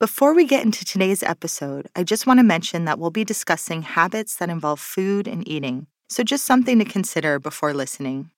Before we get into today's episode, I just want to mention that we'll be discussing habits that involve food and eating, so just something to consider before listening.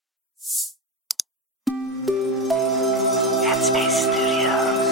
Headspace Studios.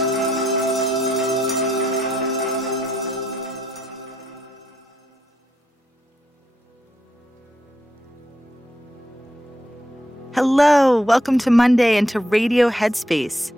Hello, welcome to Monday and to Radio Headspace.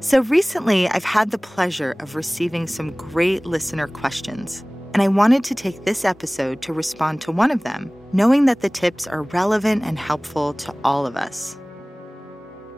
So recently, I've had the pleasure of receiving some great listener questions, and I wanted to take this episode to respond to one of them, knowing that the tips are relevant and helpful to all of us.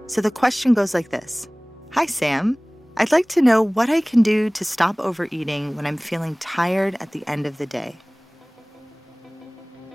So the question goes like this Hi, Sam. I'd like to know what I can do to stop overeating when I'm feeling tired at the end of the day.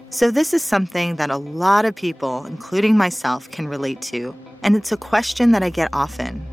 So, this is something that a lot of people, including myself, can relate to, and it's a question that I get often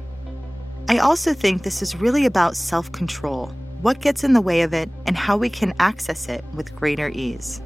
I also think this is really about self control, what gets in the way of it, and how we can access it with greater ease.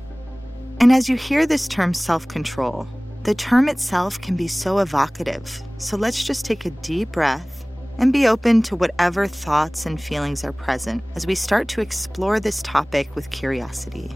And as you hear this term self control, the term itself can be so evocative. So let's just take a deep breath and be open to whatever thoughts and feelings are present as we start to explore this topic with curiosity.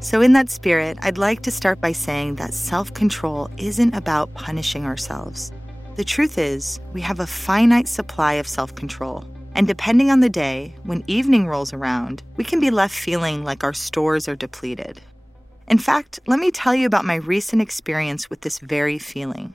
So, in that spirit, I'd like to start by saying that self control isn't about punishing ourselves. The truth is, we have a finite supply of self control. And depending on the day, when evening rolls around, we can be left feeling like our stores are depleted. In fact, let me tell you about my recent experience with this very feeling.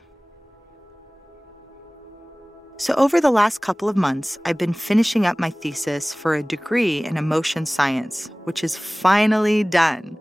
So, over the last couple of months, I've been finishing up my thesis for a degree in emotion science, which is finally done.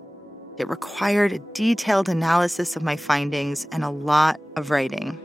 It required a detailed analysis of my findings and a lot of writing.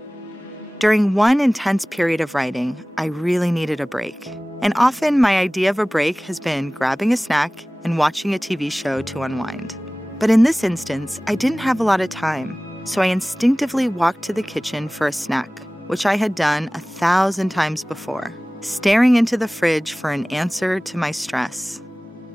During one intense period of writing, I really needed a break. And often my idea of a break has been grabbing a snack and watching a TV show to unwind. But in this instance, I didn't have a lot of time, so I instinctively walked to the kitchen for a snack which I had done a thousand times before, staring into the fridge for an answer to my stress.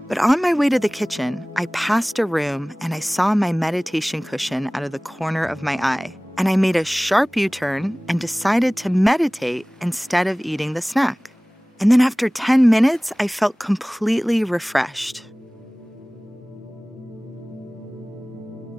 But on my way to the kitchen, I passed a room and I saw my meditation cushion out of the corner of my eye. And I made a sharp U turn and decided to meditate instead of eating the snack. And then after 10 minutes, I felt completely refreshed.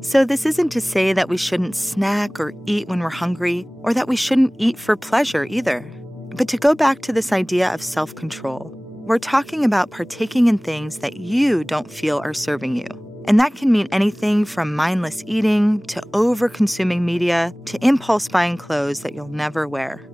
So, this isn't to say that we shouldn't snack or eat when we're hungry, or that we shouldn't eat for pleasure either. But to go back to this idea of self control, we're talking about partaking in things that you don't feel are serving you. And that can mean anything from mindless eating to over consuming media to impulse buying clothes that you'll never wear.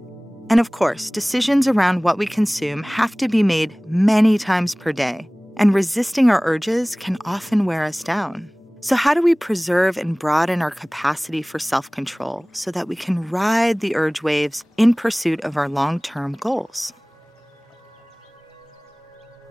And of course, decisions around what we consume have to be made many times per day, and resisting our urges can often wear us down. So, how do we preserve and broaden our capacity for self control so that we can ride the urge waves in pursuit of our long term goals?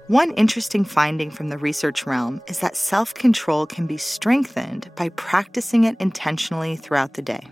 One interesting finding from the research realm is that self control can be strengthened by practicing it intentionally throughout the day.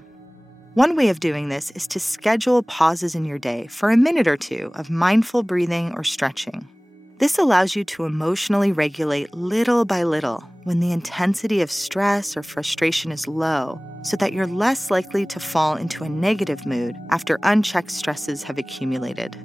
One way of doing this is to schedule pauses in your day for a minute or two of mindful breathing or stretching. This allows you to emotionally regulate little by little when the intensity of stress or frustration is low, so that you're less likely to fall into a negative mood after unchecked stresses have accumulated.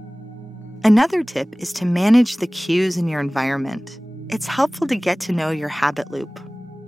Another tip is to manage the cues in your environment. It's helpful to get to know your habit loop,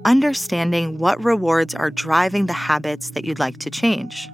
understanding what rewards are driving the habits that you'd like to change.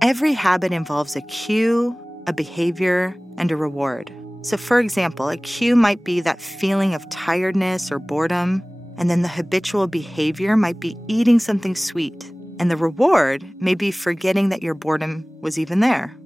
Every habit involves a cue, a behavior, and a reward. So, for example, a cue might be that feeling of tiredness or boredom, and then the habitual behavior might be eating something sweet, and the reward may be forgetting that your boredom was even there.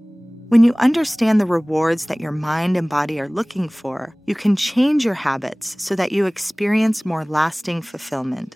When you understand the rewards that your mind and body are looking for, you can change your habits so that you experience more lasting fulfillment.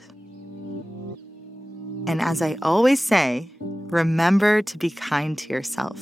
And as I always say, remember to be kind to yourself.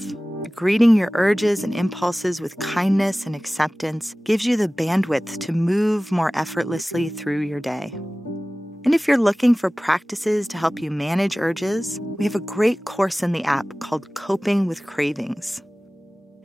Greeting your urges and impulses with kindness and acceptance gives you the bandwidth to move more effortlessly through your day. And if you're looking for practices to help you manage urges, we have a great course in the app called Coping with Cravings.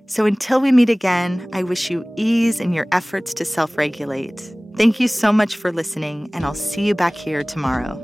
So until we meet again, I wish you ease in your efforts to self regulate. Thank you so much for listening, and I'll see you back here tomorrow.